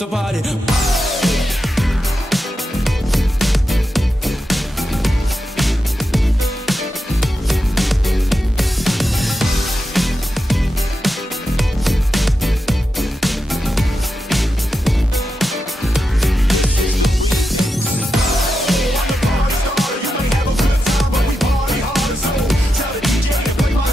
the body.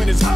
when it's oh,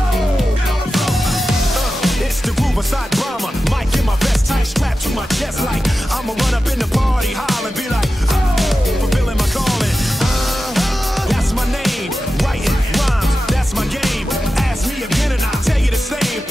uh, It's the groove aside drama. Mike in my vest tight strapped to my chest like I'ma run up in the party, holler and be like, oh, fulfilling my calling. Uh, that's my name, writing rhymes, that's my game. Ask me again and I'll tell you the same.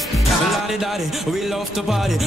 We love to party.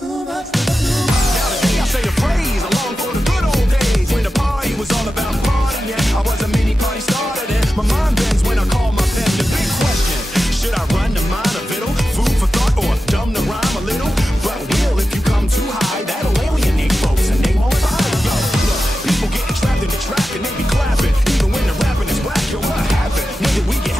too much.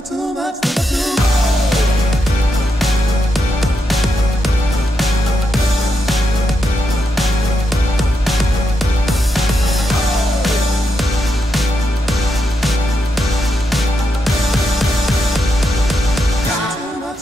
never too much, never too much.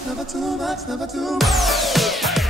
never too much, never too much.